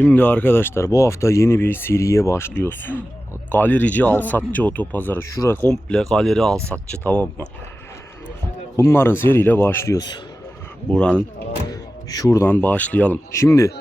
Şimdi arkadaşlar bu hafta yeni bir seriye başlıyoruz. Galerici alsatçı otopazarı. Şura komple galeri alsatçı tamam mı? Bunların seriyle başlıyoruz. Buranın. Şuradan başlayalım. Şimdi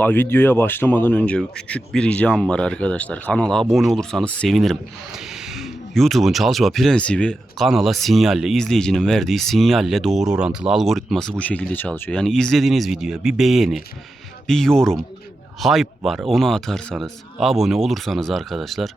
videoya başlamadan önce küçük bir ricam var arkadaşlar. Kanala abone olursanız sevinirim. YouTube'un çalışma prensibi kanala sinyalle, izleyicinin verdiği sinyalle doğru orantılı algoritması bu şekilde çalışıyor. Yani izlediğiniz videoya bir beğeni, bir yorum, hype var onu atarsanız, abone olursanız arkadaşlar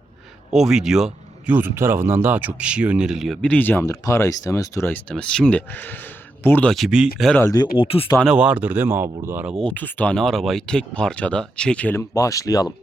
o video YouTube tarafından daha çok kişiye öneriliyor. Bir ricamdır para istemez, tura istemez. Şimdi buradaki bir herhalde 30 tane vardır değil mi abi burada araba? 30 tane arabayı tek parçada çekelim, başlayalım.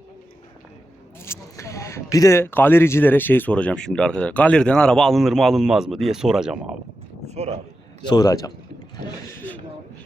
Bir de galericilere şey soracağım şimdi arkadaşlar. Galeriden araba alınır mı alınmaz mı diye soracağım abi. Sor abi. Soracağım.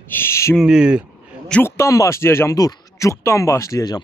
Şimdi Cuk'tan başlayacağım dur. Cuk'tan başlayacağım.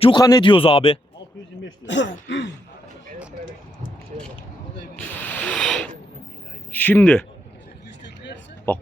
Cuk'a ne diyoruz abi? 625 lira. Şimdi bak.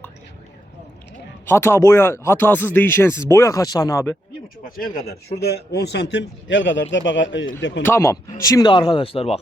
Hata boya hatasız değişensiz. Boya kaç tane abi? bir buçuk parça el kadar. Şurada 10 santim el kadar da baga, e, deponu. Tamam. Şimdi arkadaşlar bak.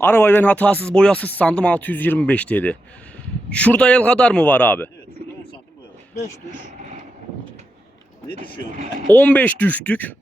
Arabayı ben hatasız boyasız sandım 625 dedi. Şurada el kadar mı var abi? Evet şurada 10 santim boya var. 5 düş. Ne düşüyor? 15 düştük.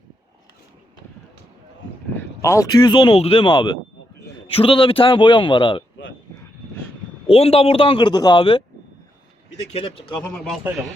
610 oldu değil mi abi? Şurada da bir tane boyam var abi. Var. 10 da buradan kırdık abi. Bir de kelepçe kafama baltayla var.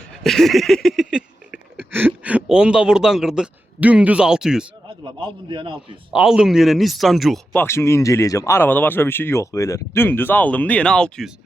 10 da buradan kırdık. Dümdüz 600. Hadi bak aldım diyene 600. Aldım diyene Nissan Juke. Bak şimdi inceleyeceğim. Arabada başka bir şey yok beyler. Dümdüz aldım diyene 600.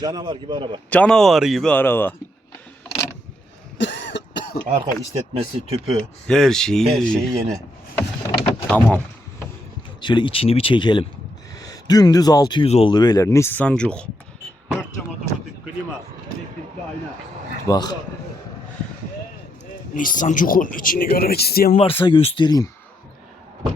Canavar gibi araba. Canavar gibi araba. Arka istetmesi, tüpü, Her şeyi. her şeyi yeni. Tamam. Şöyle içini bir çekelim. Dümdüz 600 oldu beyler. Nissan Juke. 4 cam otomatik, klima, elektrikli ayna. Bak. Nissan Juke'un içini görmek isteyen varsa göstereyim.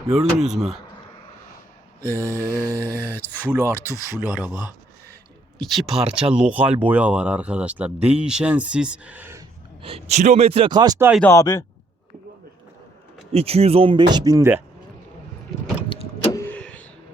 Gördünüz mü? Evet. Full artı full araba. İki parça lokal boya var arkadaşlar. Değişensiz. Kilometre kaçtaydı abi? 215 binde.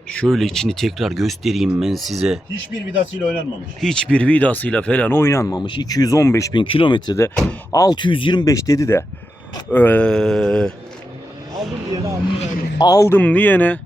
Şöyle içini tekrar göstereyim ben size. Hiçbir vidasıyla oynanmamış. Hiçbir vidasıyla falan oynanmamış. 215 bin kilometrede 625 dedi de ee, Aldım diyene 600 lira. aldım diyene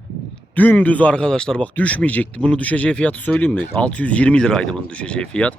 dümdüz arkadaşlar bak düşmeyecekti. Bunu düşeceği fiyatı söyleyeyim mi? 620 liraydı bunun düşeceği fiyat.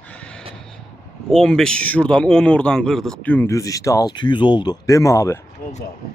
15 şuradan 10 oradan kırdık dümdüz işte 600 oldu. Değil mi abi? Oldu abi.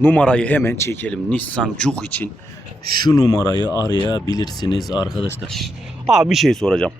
Numarayı hemen çekelim. Nissan Juke için şu numarayı arayabilirsiniz arkadaşlar. Abi bir şey soracağım.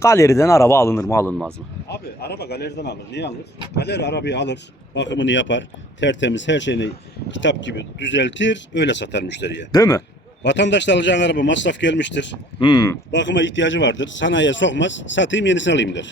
Galeriden araba alınır mı alınmaz mı? Abi araba galeriden alır. Niye alır? Galeri arabayı alır. Bakımını yapar. Tertemiz her şeyini kitap gibi düzeltir. Öyle satar müşteriye. Değil mi? Vatandaş da alacağın araba masraf gelmiştir. Hmm. Bakıma ihtiyacı vardır. Sanayiye sokmaz. Satayım yenisini alayım der.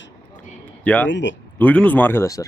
Ya Durum bu. duydunuz mu arkadaşlar?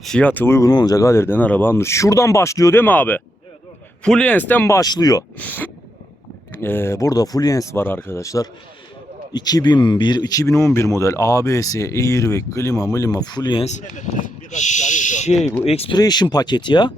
Fiyatı uygun olunca galeriden araba alınır. Şuradan başlıyor değil mi abi? Fluence'den başlıyor. Ee, burada Fluence var arkadaşlar. 2001 2011 model ABS, airbag, klima, milima, Fluence. Şey bu Expression paket ya.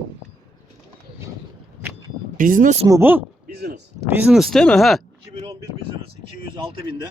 Business mı bu? Business. Business değil mi? He. 2011 business. 206 binde.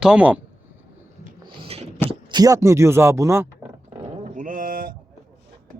Tamam. Fiyat ne diyoruz abi buna? Buna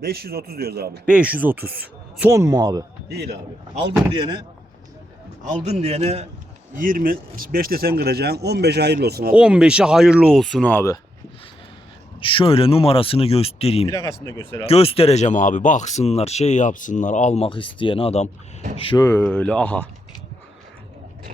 530 diyoruz abi. 530. Son mu abi? Değil abi. Aldım diyene aldım diyene 20 5 de sen kıracaksın. 15 hayırlı olsun abi. 15'e hayırlı olsun abi. Şöyle numarasını göstereyim. Plakasını da göster abi. Göstereceğim abi. Baksınlar, şey yapsınlar. Almak isteyen adam. Şöyle aha.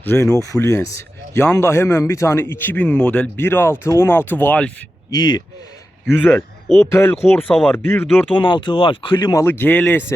Renault Fluence. Yanda hemen bir tane 2000 model 1.6 16 valve. İyi. Güzel. Opel Corsa var. 1.4 16 valve. Klimalı GLS.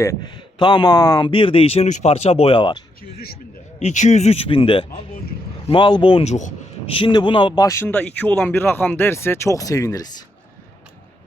Tamam. Bir değişen 3 parça boya var. 203 binde. 203 binde. Mal boncuk. Mal boncuk. Şimdi buna başında 2 olan bir rakam derse çok seviniriz.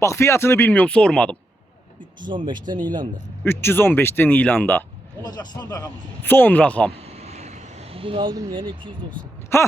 Bak fiyatını bilmiyorum sormadım. 315'ten ilanda. 315'ten ilanda. Olacak son rakamımız. Son rakam. Bugün aldım yani 290. Ha.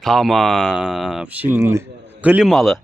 Tamam. Şimdi klimalı.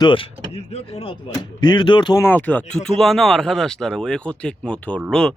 Dur. 104 16 var. 1.4.16'da tutulanı arkadaşlar bu Ekotek motorlu.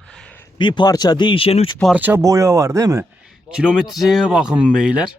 Bir parça değişen 3 parça boya var değil mi? Kilometreye bakın beyler.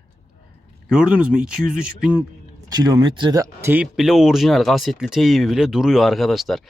Gördünüz mü? 203 bin kilometrede teyip bile orijinal kasetli teybi bile duruyor arkadaşlar.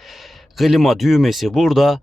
Klima düğmesi burada.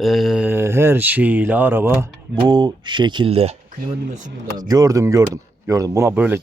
Ee, her şeyiyle araba bu şekilde. Klima düğmesi burada abi. Gördüm gördüm. Gördüm. Buna böyle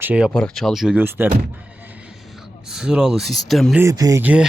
şey yaparak çalışıyor gösterdim. Sıralı sistem LPG.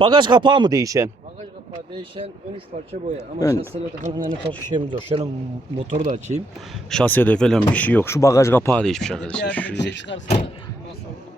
Bagaj kapağı mı değişen? Bagaj kapağı değişen 13 parça boya. Ama Ön. en ufak bir şeyimiz yok. Şöyle motoru da açayım. Şasede falan bir şey yok. Şu bagaj kapağı değişmiş arkadaşlar. Şu bir şey çıkarsa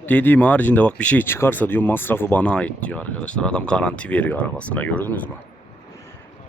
dediğim haricinde bak bir şey çıkarsa diyor masrafı bana ait diyor arkadaşlar. Adam garanti veriyor arabasına gördünüz mü?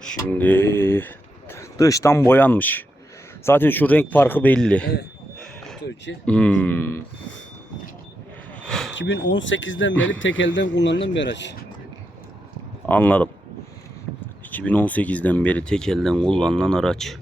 Şimdi dıştan boyanmış. Zaten şu renk farkı belli. Evet. İçi. Hmm. 2018'den beri tek elden kullanılan bir araç. Anladım. 2018'den beri tek elden kullanılan araç.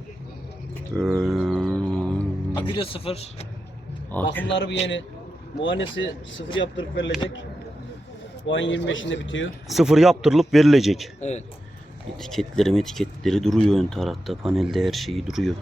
Ee, Akü de sıfır. akü. Bakımları bir yeni. Muayenesi sıfır yaptırıp verilecek. Bu ayın 25'inde bitiyor. Sıfır yaptırılıp verilecek. Evet. Etiketleri etiketleri duruyor ön tarafta. Panelde her şeyi duruyor.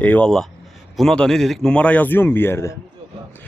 Eyvallah. Buna da ne dedik? Numara yazıyor mu bir yerde?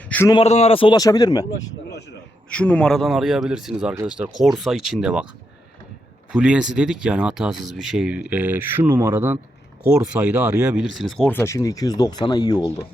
Şu numaradan arasa ulaşabilir mi? Şu numaradan arayabilirsiniz arkadaşlar. Korsa içinde bak. Fluency dedik yani hatasız bir şey. Ee, şu numaradan Corsa'yı da arayabilirsiniz. Corsa şimdi 290'a iyi oldu.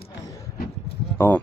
Tamam.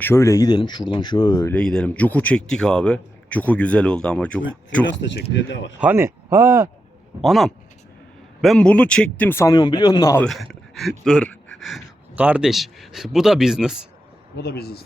Şöyle gidelim. Şuradan şöyle gidelim. Cuku çektik abi. Cuku güzel oldu ama. Cuk. Flas da çekti ne var? Hani? Ha? Anam. Ben bunu çektim sanıyorum biliyor musun abi? Dur. Kardeş. Bu da business. O da business.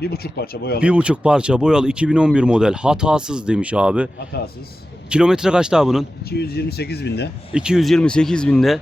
Bir buçuk parça boyalı. Bir buçuk parça boyalı 2011 model. Hatasız demiş abi. Hatasız. Kilometre kaç daha bunun? 228 binde. 228 binde.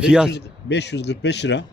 Fiyat 500 545 lira.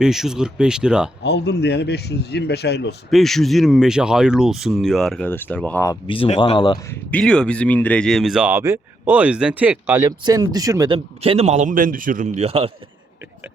545 lira. Aldım diyene 525 hayırlı olsun. 525'e hayırlı olsun diyor arkadaşlar. Bak abi bizim kanala biliyor bizim indireceğimizi abi. O yüzden tek kalem sen düşürmeden kendi malımı ben düşürürüm diyor abi.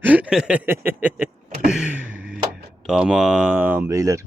tamam beyler.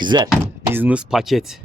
Güzel. Business paket.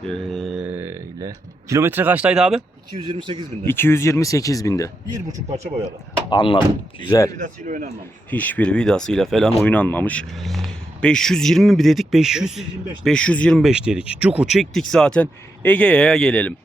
Şöyle. Kilometre kaçtaydı abi? 228 binde. 228 binde. Bir buçuk parça boyalı. Anladım. Güzel. Hiçbir vidasıyla oynanmamış. Hiçbir vidasıyla falan oynanmamış. 520 mi dedik? 500 525. 525 dedik. Cuku çektik zaten. Egea'ya gelelim.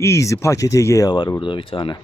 Easy paket Egea var burada bir tane.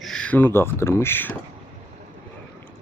Şunu da aktırmış.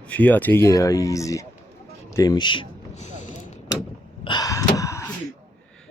Fiyat Egea Easy demiş.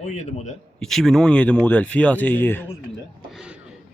17 model. 2017 model. 159 binde.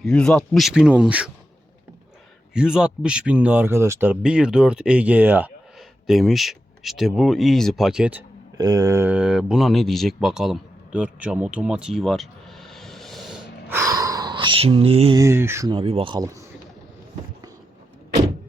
160 bin olmuş. 160 binde arkadaşlar. 1.4 Egea demiş. İşte bu easy paket. Ee, buna ne diyecek bakalım. 4 cam otomatiği var. Şimdi şuna bir bakalım.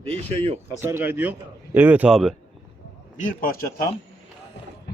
Değişen yok. Hasar kaydı yok. Evet abi. Bir parça tam.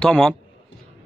Tamam.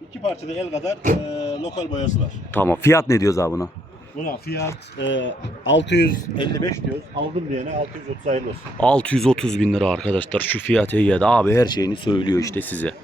iki parçada el kadar e, lokal boyası var. Tamam. Fiyat ne diyoruz abi buna? Buna fiyat e, 655 diyoruz. Aldım diyene 630 hayırlı olsun. 630 bin lira arkadaşlar. Şu Fiat Egea'da abi her şeyini söylüyor işte size.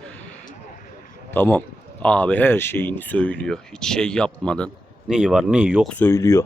Tamam. Abi her şeyini söylüyor. Hiç şey yapmadan. Neyi var neyi yok söylüyor.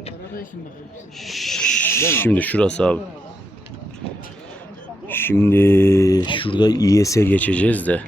Şimdi şurası abi. Şimdi şurada İES'e geçeceğiz de.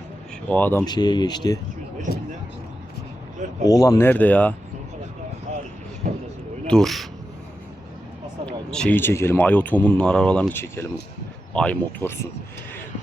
O adam şeye geçti. 205 binde. Dört parça Oğlan nerede ya? Dur. Şeyi çekelim. Ayotom'un arabalarını çekelim. Ay motorsun.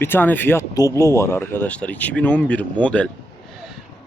Bir tane Fiat Doblo var arkadaşlar. 2011 model.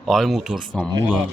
Ay Motors'tan bu da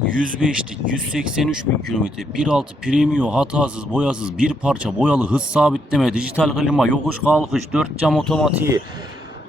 105'lik 183 bin kilometre 1.6 premium hatasız boyasız bir parça boyalı hız sabitleme dijital klima yokuş kalkış 4 cam otomatiği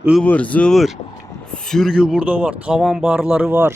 ıvır zıvır sürgü burada var tavan barları var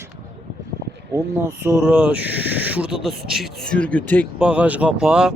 ondan sonra şurada da çift sürgü tek bagaj kapağı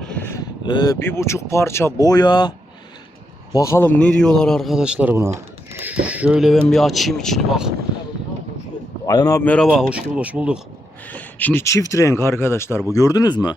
ee, bir buçuk parça boya bakalım ne diyorlar arkadaşlar buna şöyle ben bir açayım içini bak Ayhan abi merhaba hoş, hoş bulduk Şimdi çift renk arkadaşlar bu gördünüz mü?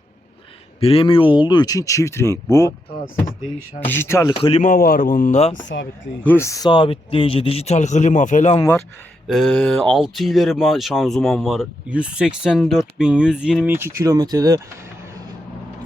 Premium olduğu için çift renk bu. Hatasız değişen. Dijital klima var bunda. hız sabitleyici. Hız sabitleyici, dijital klima falan var. Ee, 6 ileri ma- şanzıman var. 184.122 kilometrede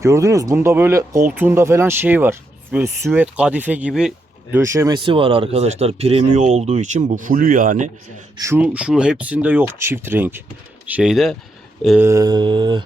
gördünüz bunda böyle koltuğunda falan şey var. Böyle süvet kadife gibi döşemesi var arkadaşlar. Premium olduğu için bu full yani. Şu şu hepsinde yok çift renk şeyde. Ee, 1.6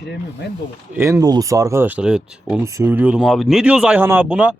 premium en dolu. en dolusu arkadaşlar evet. Onu söylüyordum abi. Ne diyoruz Ayhan abi buna?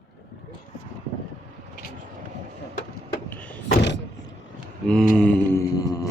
Hmm.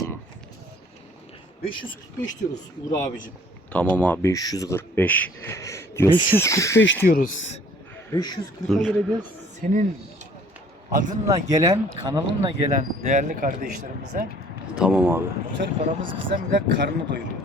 545 diyoruz Uğur abicim. Tamam abi 545 diyoruz. 545 diyoruz. 540'a göre de senin adınla gelen, kanalınla gelen değerli kardeşlerimize Tamam abi. güzel paramız bizden bir de karnını doyuruyor.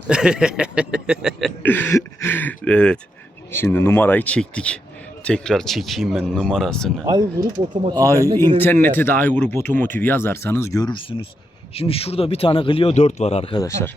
Evet. Şimdi numarayı çektik. Tekrar çekeyim ben numarasını. Ay grup otomotiv. Ay internete de Aygrup Otomotiv yazarsanız görürsünüz. Şimdi şurada bir tane Clio 4 var arkadaşlar.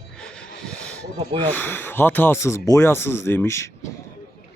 Orada boyası. Hatasız, boyasız demiş.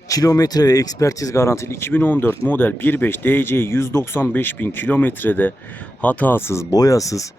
Kilometre ve ekspertiz garantili 2014 model 1.5 DC 195 bin kilometrede hatasız, boyasız,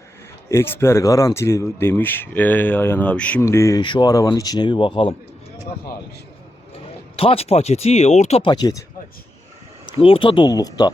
eksper garantili demiş. Ee, Ayhan abi şimdi şu arabanın içine bir bakalım. Taç paketi iyi, orta paket. Orta dolulukta.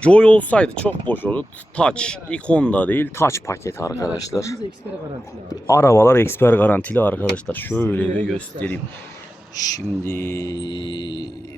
Joy olsaydı çok boş olurdu. Touch, ikonda değil, touch paket arkadaşlar. Arabalar eksper garantili arkadaşlar. Şöyle bir göstereyim. Şimdi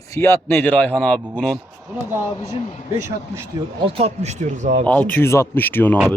fiyat nedir Ayhan abi bunun? Buna da abicim 5.60 diyor. 6.60 diyoruz abi. 660 diyorsun abi.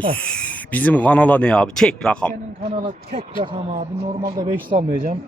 Bizim kanala ne abi? Tek rakam. Senin kanala tek rakam abi. Normalde 5 almayacağım.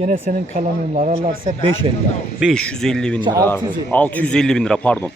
Gene senin kalanını ararlarsa 5.50 abi. 550 bin lira abi. 650. 650 bin lira pardon.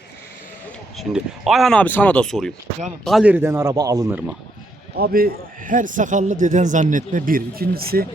Şimdi Ayhan abi sana da sorayım. Canım. Galeriden araba alınır mı? Abi her sakallı deden zannetme bir. İkincisi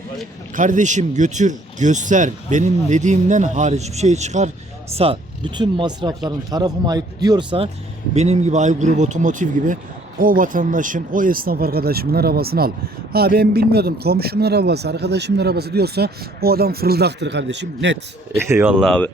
kardeşim götür göster benim dediğimden hariç bir şey çıkarsa bütün masrafların tarafıma ait diyorsa benim gibi Ay Grup Otomotiv gibi o vatandaşın, o esnaf arkadaşımın arabasını al. Ha ben bilmiyordum komşumun arabası, arkadaşımın arabası diyorsa o adam fırıldaktır kardeşim net. Eyvallah abi.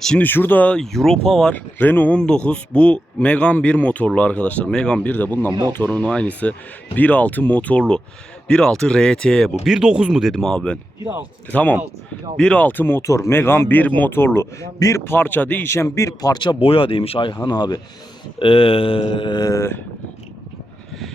Şimdi şurada Europa var. Renault 19. Bu Megane 1 motorlu arkadaşlar. Megane 1 de bundan motorunun aynısı. 1.6 motorlu. 1.6 RTE bu. 1.9 mu dedim abi ben? 1.6. Tamam. 1.6 motor. Megane 1 motorlu. Bir parça değişen bir parça boya demiş Ayhan abi. Ee,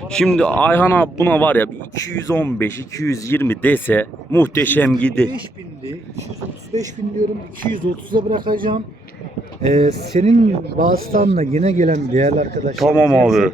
şimdi Ayhan abi buna var ya bir 215 220 dese muhteşem gidi. 5 bindi. 235 bin diyorum. 230'a bırakacağım. Ee, senin vasıtanla yine gelen değerli arkadaşlar. Tamam abi.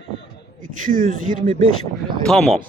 225 bin lira. Tamam.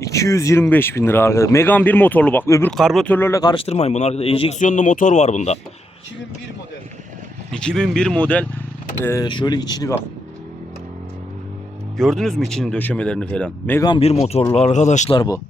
225 bin lira arkadaşlar. Megane 1 motorlu bak. Öbür karbüratörlerle karıştırmayın bunu arkadaşlar. Enjeksiyonlu motor var bunda. 2001 model. 2001 model. Ee, şöyle içini bak. Gördünüz mü içinin döşemelerini falan? Megane 1 motorlu arkadaşlar bu.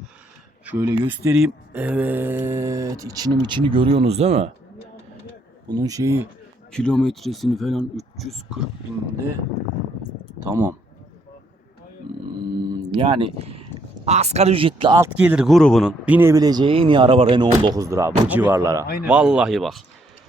Şöyle göstereyim. Evet. içini içini görüyorsunuz değil mi? Bunun şeyi kilometresini falan 340 binde. Tamam. Hmm, yani asgari ücretli alt gelir grubunun binebileceği en iyi araba Renault 19'dur abi bu civarlara. aynen. Vallahi bak.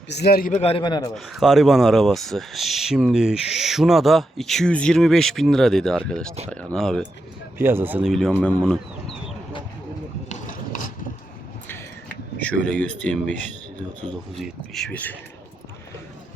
Bizler gibi gariban araba. Gariban arabası. Şimdi şuna da 225 bin lira dedi arkadaşlar. Yani abi piyasasını biliyorum ben bunun. Şöyle göstereyim 539 71.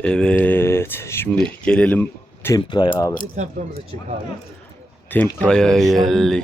Evet. Şimdi gelelim Tempra'ya abi. Bir tempramızı çek abi. Tempra'ya geldik.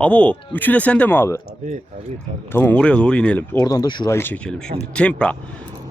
Abo üçü de sende mi abi? Tabii tabii tabii. Tamam oraya doğru inelim. Oradan da şurayı çekelim şimdi. Tempra.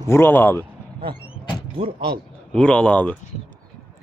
Vural abi. Vur al. Vural abi.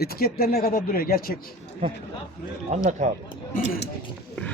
Etiketler ne kadar duruyor? Gel çek. Hah. Anlat abi.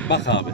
Bak abi.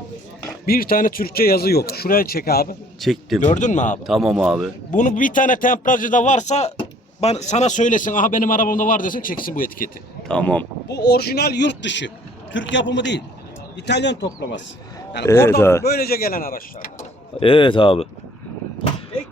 Bir tane Türkçe yazı yok. Şuraya çek abi. Çektim. Gördün mü abi? Tamam abi. Bunu bir tane tempracıda varsa bana, sana söylesin. Aha benim arabamda var desin çeksin bu etiketi. Tamam. Bu orijinal yurt dışı. Türk yapımı değil. İtalyan toplaması. Yani Evet oradan abi. böylece gelen araçlar. Evet abi.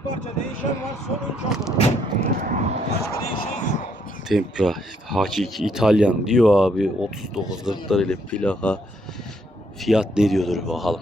Parça değişen var, son ön çamur. Başka değişen yok. Tempra hakiki İtalyan diyor abi 39 40'lar ile plaka fiyat ne diyordur bakalım.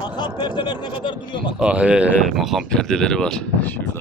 Makam perdeler ne kadar duruyor bak. Ah he, makam perdeleri var şurada.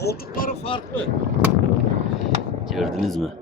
Koltukları farklı. Gördünüz mü?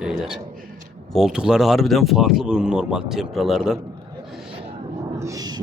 Beyler. Koltukları harbiden farklı bunun normal tempralardan.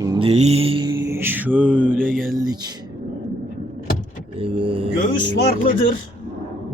Şimdi şöyle geldik. Evet. Göğüs farklıdır.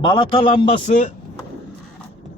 Balata lambası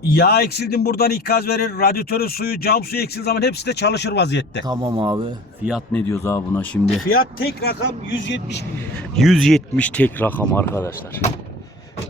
Yağ eksildim buradan ikaz verir. Radyatörün suyu, cam suyu eksildiği zaman hepsi de çalışır vaziyette. Tamam abi. Fiyat ne diyoruz abi buna şimdi? Fiyat tek rakam 170 bin lira. 170 tek rakam arkadaşlar.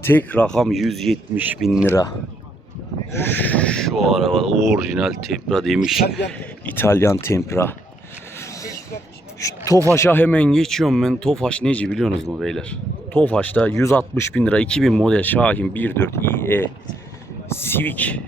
Tek rakam 170 bin lira. Şu araba orijinal tempra demiş. İtalyan tempra. Şu Tofaş'a hemen geçiyorum ben. Tofaş neci biliyorsunuz mu beyler? Tofaş'ta 160 bin lira 2000 model Şahin 1.4 IE Civic.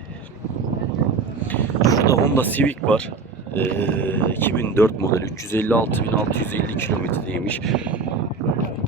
Şurada Honda Civic var. Ee, 2004 model 356.650 kilometredeymiş.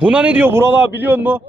Buna ne diyor Vural abi biliyor musun?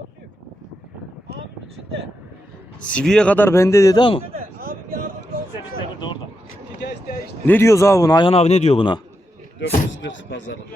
Civic'e kadar bende dedi ama. Ne diyoruz abi buna? Ayhan abi ne diyor buna? 440 pazarlık.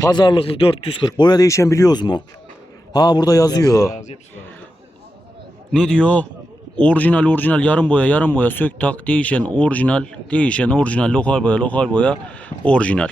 Pazarlıklı 440. Boya değişen biliyoruz mu? Ha burada yazıyor. Ne diyor? Orijinal orijinal yarım boya yarım boya sök tak değişen orijinal değişen orijinal lokal boya lokal boya orijinal.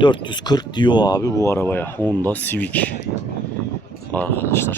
440 diyor abi bu arabaya. Honda Civic. Arkadaşlar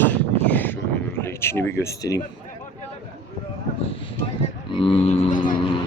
şöyle içini bir göstereyim. Hmm.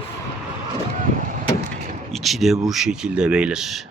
İçi de bu şekilde beyler.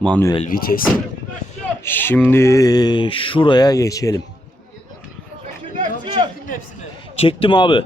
Manuel vites. Şimdi şuraya geçelim. Çektim abi.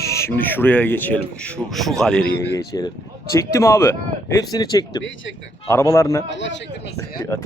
Şimdi şuraya geçelim. Şu şu galeriye geçelim. Çektim abi. Hepsini çektim. Neyi çektin? Arabalarını. Allah çektirmesin ya.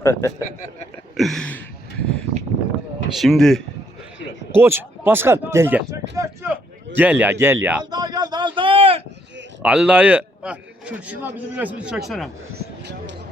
Şimdi Koç, başkan gel gel. Gel ya gel ya. Daha gel daha daha. Ali dayı. Şu şuna bizim bir resmini çeksene.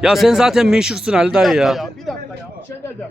Ya sen zaten meşhursun Ali dayı ya. Bir dakika ya. Şey nerede?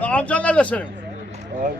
Aa, Amcan nerede senin?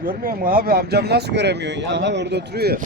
görmüyor musun abi? Amcam nasıl göremiyorsun ya? Aha orada oturuyor ya.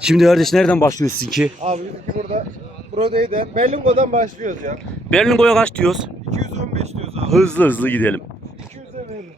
Şimdi kardeş nereden başlıyorsun sizinki? Abi bizimki burada Broadway'den, Berlingo'dan başlıyoruz ya. Berlingo'ya kaç diyoruz? 215 diyoruz abi. Hızlı hızlı gidelim. 200'e veririz.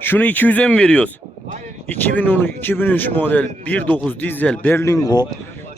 Şunu 200'e mi veriyoruz? 2010 2003 model 1.9 dizel Berlingo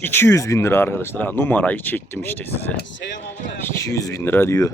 200 bin lira arkadaşlar. Ha, numarayı çektim işte size. 200 bin lira diyor.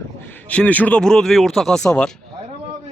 Şimdi şurada Broadway orta kasa var. Bayram abi.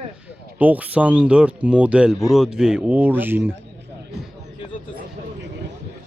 94 model Broadway orijin.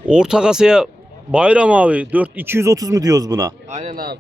Orta kasaya Bayram abi 4 230 mu diyoruz buna? Aynen abi.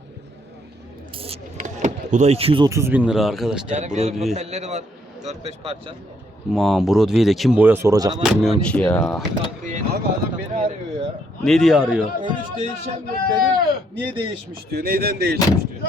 Bu da 230 bin lira arkadaşlar Yarım Broadway. var. 4-5 parça. Ma Broadway'de kim boya soracak bilmiyorum ki ya. Abi adam beni arıyor ya. Ne diye arıyor? 13 değişen mi dedim. Niye değişmiş diyor. Neyden değişmiş diyor.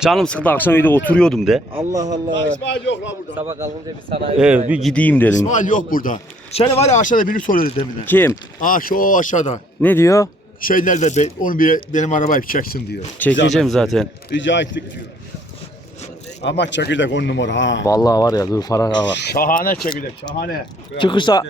Canım sıkıldı akşam evde oturuyordum de. Allah Allah. İsmail yok lan burada. Sabah kalınca bir sanayi. Evet bir gideyim dedim. İsmail yok burada. Seni var ya aşağıda biri soruyordu demin. Kim? Aa şu o aşağıda. Ne diyor? Şey nerede be, onu bir benim arabayı bir çeksin diyor. Çekeceğim zaten. Rica ettik diyor. Ama çekirdek on numara ha. Vallahi var ya dur para var. Şahane çekirdek şahane. Çıkışta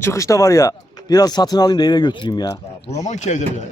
çıkışta var ya biraz satın alayım da eve götüreyim ya. Ya, Bulamam ki evde ya.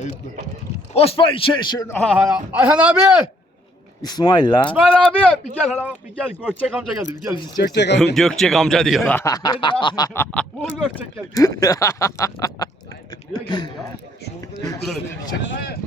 Osman şey, şey, ha, ha, Ayhan abi! İsmail la. İsmail abi! Bir gel hala bir gel. Gökçek amca geldi. Bir gel. çek. Gökçek abi. Gökçek amca diyor. Uğur Gökçek geldi. Buraya geldi ya. Dur dur bir çek.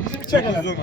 Bizi bir çek hele.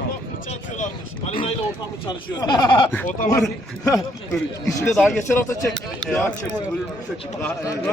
İşte daha geçen hafta çektik Ya çek.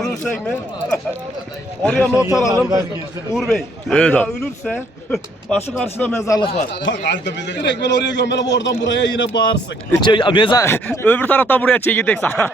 Ölürsek mi? Oraya not alalım. Uğur Bey. Evet Ya abi. ölürse başı karşıda mezarlık var. Direkt ben oraya gömelim oradan buraya yine bağırsın. Çek- Mezar, öbür taraftan buraya çekirdek sağ.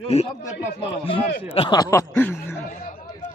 Yok tam deplasmana bak karşıya.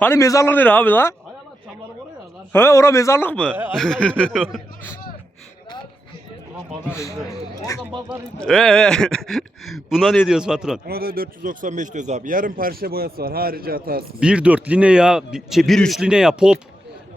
Hani mezarlık nere abi la? Çamları oraya. He ora mezarlık mı? Oradan pazar ee. Buna ne diyoruz patron? Ona da 495 diyoruz abi. Yarım parça boyası var. Harici hatasız. 1.4 Linea, bir- şey 1.3 Linea Pop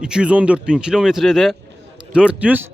214 bin kilometrede 400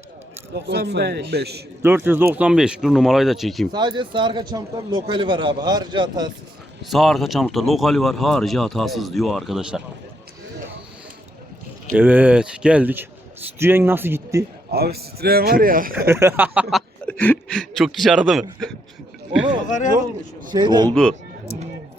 95. 495 dur numarayı da çekeyim. Sadece sağ arka çamurlar lokali var abi. Harici hatasız. Sağ arka çamurda lokali var harici hatasız diyor arkadaşlar. Evet geldik. Stüdyen nasıl gitti? Abi stream var ya. Çok kişi aradı mı? Onu şeyden Oldu.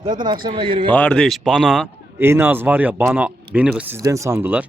zaten akşamına geri. Kardeş bana en az var ya bana beni sizden sandılar.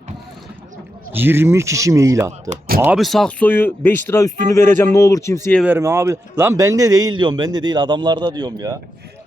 20 kişi mail attı. Abi saksoyu 5 lira üstünü vereceğim ne olur kimseye verme abi. Lan bende değil diyorum bende değil adamlarda diyorum ya.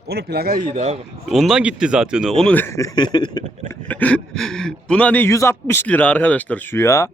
Onun plaka iyiydi abi. Ondan gitti zaten o. Onu Buna ne 160 lira arkadaşlar şu ya.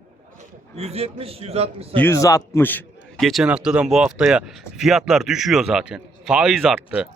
170 160 sana. 160. Geçen haftadan bu haftaya fiyatlar düşüyor zaten. Faiz arttı.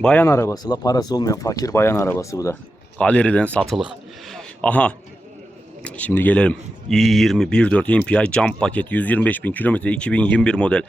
Bayan arabası la parası olmayan fakir bayan arabası bu da. Galeriden satılık. Aha. Şimdi gelelim. i20 1.4 MPI jump paket 125 bin kilometre 2021 model.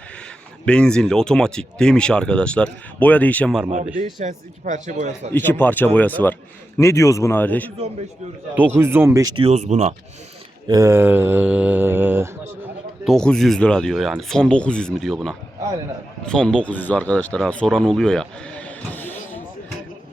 Benzinli otomatik demiş arkadaşlar. Boya değişen var mı Abi kardeş? değişensiz iki parça boyası var. İki parça boyası var. Ne diyoruz buna kardeş? 115 diyoruz abi. 915 diyoruz buna. Ee, 900 lira diyor yani. Son 900 mü diyor buna? Aynen abi. Son 900 arkadaşlar ha soran oluyor ya.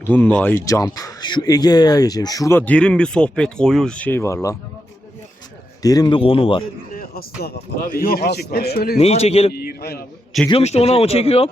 Hyundai Jump. Şu Ege'ye geçelim. Şurada derin bir sohbet koyu şey var lan. Derin bir konu var. Yok asla. Şöyle Neyi çekelim? Çekiyorum işte ona o çekiyor.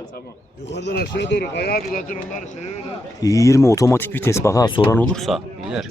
Yukarıdan aşağı doğru kaya abi zaten onlar şey öyle. 20 otomatik vites bak ha soran olursa beyler.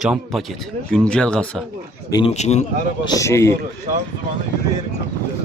Jump paket, güncel kasa. Benimkinin şeyi,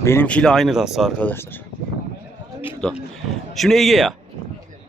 benimkiyle aynı kasa arkadaşlar. Şurada. Şimdi Ege'ye.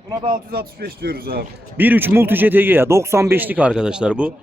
Buna da 665 diyoruz abi. 1.3 Multijet Egea 95'lik arkadaşlar bu.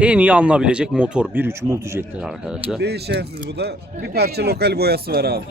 En iyi alınabilecek motor 1.3 Multijet'tir arkadaşlar. Değişensiz bu da. Bir parça lokal boyası var abi.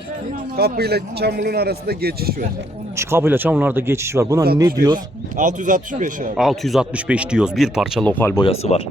Kapıyla çamurun arasında geçiş var. Kapıyla çamurlarda geçiş var. Buna ne diyoruz? 665 abi. 665 diyoruz. Bir parça lokal boyası var.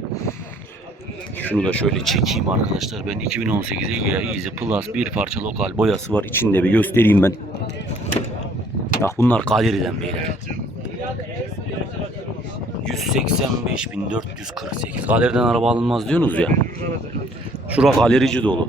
Şunu da şöyle çekeyim arkadaşlar. Ben 2018 Egea Easy Plus bir parça lokal boyası var. İçinde bir göstereyim ben. Ya bunlar galeriden beyler. 185.448. Galeriden araba alınmaz diyorsunuz ya. Şura galerici dolu.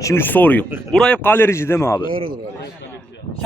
Şimdi soruyorum. Buraya hep galerici değil mi abi? Doğrudur abi.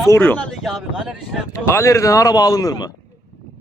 Soruyorum. Ligi abi galericiler. Galeriden araba alınır mı?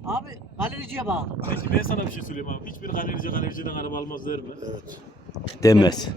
Abi galericiye bağlı. Peki ben sana bir şey söyleyeyim abi. Hiçbir galerici galericiden araba almaz der mi? Demez.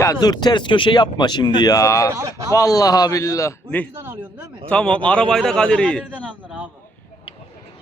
Ya dur ters köşe yapma şimdi ya. Vallahi billah. Bu Ne? yüzden alıyorsun değil mi? Tamam arabayı da galeriyi. Galeriden alınır abi.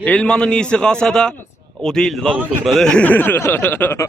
Elmanın iyisi kasada. O değildi la bu fıkra.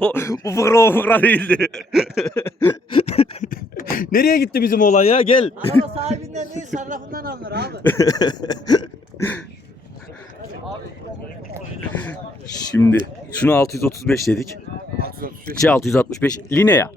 O, bu fıkra o fıkra değildi. Nereye gitti bizim olay ya? Gel. Araba sahibinden değil sarrafından alınır abi. Şimdi şunu 635 dedik. 665. C 665 Linea.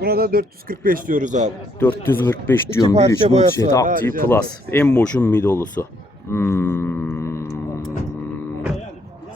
Buna da 445 diyoruz abi. 445 diyorum. parça 1.3 boyası Multijet var, ha, Active güzel. Plus. En boşun midolusu. Hmm.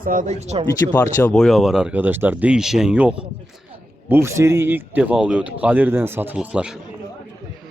Sağda iki çamur. İki parça boya var arkadaşlar. Değişen yok. Bu seriyi ilk defa alıyorduk. Galeriden satılıklar.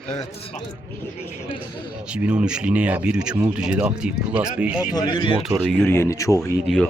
Evet. 2013 Linea 1.3 Multijet Active Plus 5 Motoru yürüyeni. motoru yürüyeni çok iyi diyor.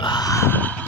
Ah.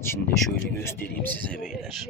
İçinde şöyle göstereyim size beyler.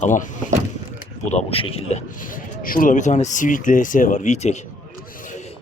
Tamam. Bu da bu şekilde. Şurada bir tane Civic LS var. VTEC.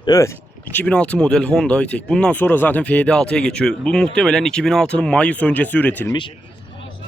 Evet. 2006 model Honda VTEC. Bundan sonra zaten FD6'ya geçiyor. Bu muhtemelen 2006'nın Mayıs öncesi üretilmiş.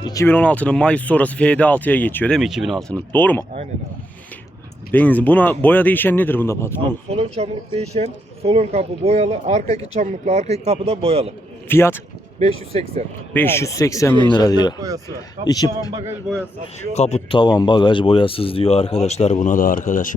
2016'nın Mayıs sonrası FD6'ya geçiyor değil mi 2006'nın? Doğru mu? Aynen abi. Benzin. Buna boya değişen nedir bunda patron? Abi solun çamurluk değişen, solun kapı boyalı, arkaki çamurlukla arkaki kapı da boyalı. Fiyat 580. 580 bin lira diyor. Boyası var. Kapı İki- tavan bagaj boyası. Kaput tavan bagaj boyasız diyor arkadaşlar buna da arkadaş.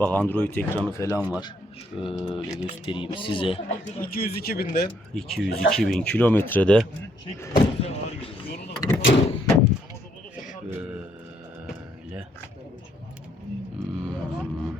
Bak Android ekranı falan var. Şöyle göstereyim size. 202 binde. 202 bin kilometrede. Şöyle. Hmm.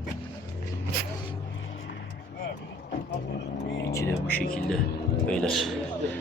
İçi de bu şekilde beyler.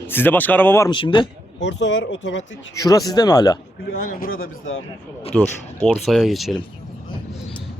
Sizde başka araba var mı şimdi? Corsa var otomatik. Şura sizde mi hala? Aynen burada bizde abi. Dur. Corsa'ya geçelim.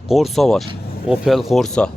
Corsa var. Opel Corsa.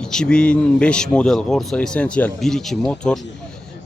2005 model Corsa Essential 1.2 motor.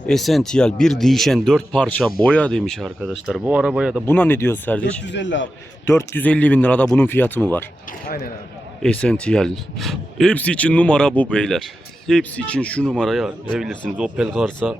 Essential bir değişen 4 parça boya demiş arkadaşlar. Bu arabaya da buna ne diyoruz Serdiş? 450 abi. 450 bin lirada bunun fiyatı mı var? Aynen abi. Essential. Hepsi için numara bu beyler. Hepsi için şu numarayı arayabilirsiniz. Opel Corsa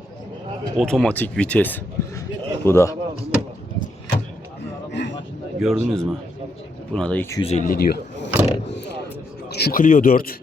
otomatik vites. Bu da. Gördünüz mü? Buna da 250 diyor. Şu Clio 4.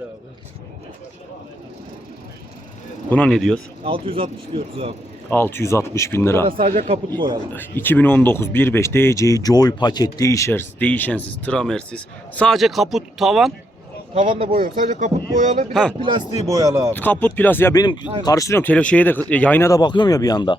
Buna ne diyoruz? 660 diyoruz abi. 660 bin Burada lira. sadece kaput boyalı. 2019 1.5 DCI Joy paket değişersiz, değişensiz, tramersiz. Sadece kaput, tavan, Tavanda boya yok. Sadece kaput boyalı bir Ha. de plastiği boyalı abi. kaput plas ya benim karıştırıyorum tele şeye de yayına da bakıyorum ya bir anda.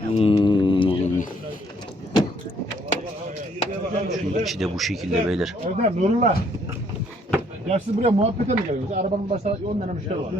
Hmm. Şunun içi de bu şekilde beyler. Erdem Nurullah. Ya siz buraya muhabbete mi geliyorsunuz? Arabanın başında 10 tane müşteri var.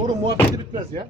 Uğur'un muhabbeti bitmez ya.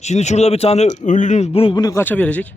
Şimdi şurada bir tane ölünün bunu bunu kaça verecek?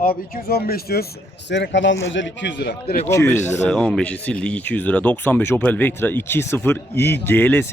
Abi 215 diyoruz. Senin kanalın özel 200 lira. Direkt 200 15. lira 15'i sildik 200 lira 95 Opel Vectra 2.0 i GLS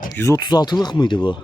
136'lık mıydı bu?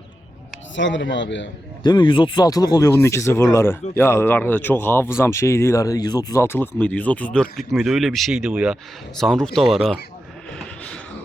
Sanırım abi ya. Değil mi? 136'lık oluyor bunun iki sıfırları. Ya arkadaş çok hafızam şey değil. arkadaş. 136'lık mıydı? 134'lük müydü? Öyle bir şeydi bu ya. Sunroof da var ha.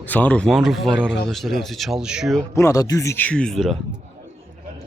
Sunroof, manroof var arkadaşlar. Hepsi çalışıyor. Buna da düz 200 lira.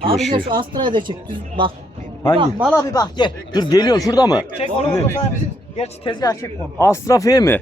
Diyor Abi gel şu. şu Astra'ya da çek. Düz bak. Hangi? Bak, mala bir bak gel. Dur geliyor şurada mı? Çek onu bizim. Gerçi tezgah çek onu. Astra F mi?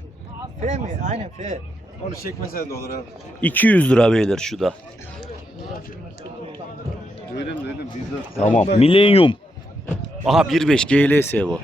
F mi? Aynen F. Onu çekmesen de olur abi. 200 lira beyler şu da. Duydum duydum. Biz de. Tamam. Millennium. Aha 1.5 GLS bu.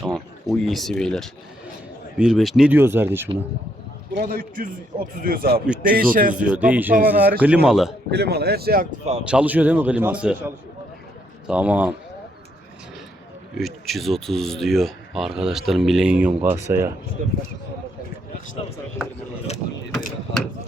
Tamam. O iyisi beyler. 1.5 ne diyoruz kardeş buna? Burada 330 diyoruz abi. 330 Değişensiz, diyor, kaput değişensiz. tavan hariç Klimalı. Klimalı. Her şey aktif abi. Çalışıyor değil mi kliması? Çalışıyor, çalışıyor. Tamam. 330 diyor arkadaşlar Millennium kasaya.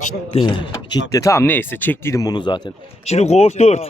Kitle. Kitle. Tamam neyse çektiydim bunu zaten. Şimdi Golf 4.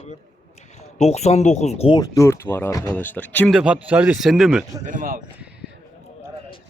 99 Golf 4 var arkadaşlar. Kimde Pat kardeş sende mi? Benim abi.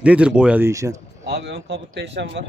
Nedir boya değişen? Abi ön kaput değişen var.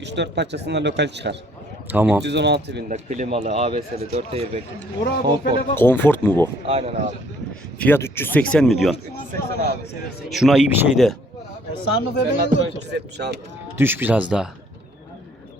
3-4 parçasında lokal çıkar. Tamam. 316 binde klimalı, ABS'li, 4 airbag. Konfor. Comfort mu bu? Aynen abi. Fiyat 380 mi diyorsun? 380 abi. Şuna iyi bir şey de. Sunroof Senin bebeği adına yok. 370 abi. Düş biraz daha.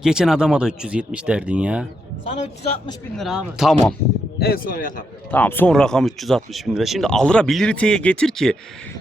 Geçen adama da 370 derdin ya. Sana 360 bin lira abi. Tamam. En son yakar. Tamam son rakam 360 bin lira. Şimdi alırabiliriteye getir ki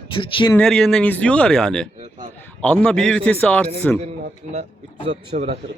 Türkiye'nin her yerinden izliyorlar yani. Evet abi. Son artsın. Senin gidenin altında 360'a bırakırım.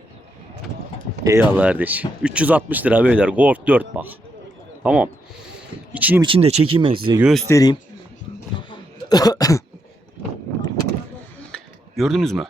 Eyvallah kardeş. 360 lira beyler. Gold 4 bak. Tamam. İçini içini de çekeyim ben size göstereyim. Gördünüz mü?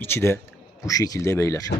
İçi de bu şekilde beyler.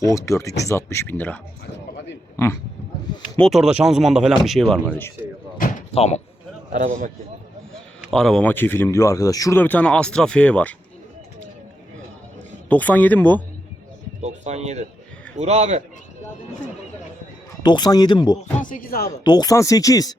Gold 4 360 bin lira. Hı. Motorda şanzımanda falan bir şey var mı kardeşim? Tamam. Araba makine. Arabama kefilim diyor arkadaş. Şurada bir tane Astra F var. 97 mi bu? 97. Uğur abi. 97 mi bu? 98 abi. 98.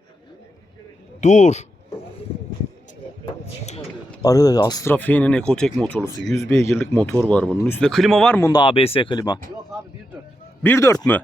Dur. Arkadaşlar Astra F'nin Ecotec motorlusu. 100 beygirlik motor var bunun. Üstünde klima var mı bunda ABS klima? Yok abi 1.4. 1.4 mü?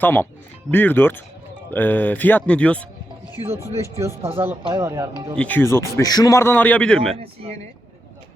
Tamam. 1.4. Ee, fiyat ne diyoruz? 235 diyoruz. Pazarlık pay var yardımcı olur. 235. Şu numaradan arayabilir mi? Tanesi yeni.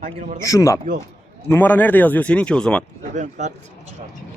Hangi numaradan? Şundan. Yok. Numara nerede yazıyor seninki o zaman? Ben kart çıkartayım.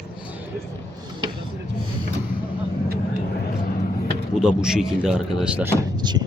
Bu da bu şekilde arkadaşlar. İçi.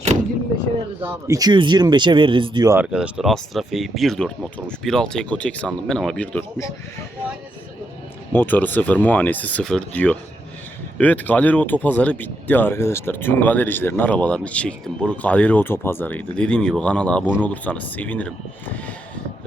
225'e veririz abi. 225'e veririz diyor arkadaşlar. Astra F 1.4 motormuş. 1.6 Ecotec sandım ben ama 1.4'müş. Motoru sıfır, muayenesi sıfır diyor. Evet galeri otopazarı bitti arkadaşlar. Tüm galericilerin arabalarını çektim. Bu galeri otopazarıydı. Dediğim gibi kanala abone olursanız sevinirim.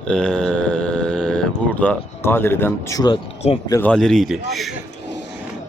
Ee, burada galeriden şura komple galeriydi. Şu-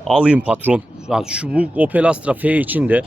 Alayım patron. Yani şu bu Opel Astra F için de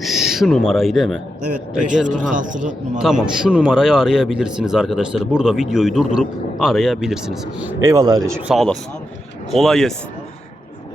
şu numarayı değil mi? Evet E, gel lan. 546'lı numara. Tamam şu numarayı arayabilirsiniz arkadaşlar. Burada videoyu durdurup arayabilirsiniz. Eyvallah kardeşim sağ olasın. Kolay gelsin.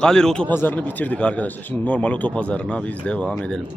Galeri otopazarını bitirdik arkadaşlar. Şimdi normal otopazarına biz devam edelim.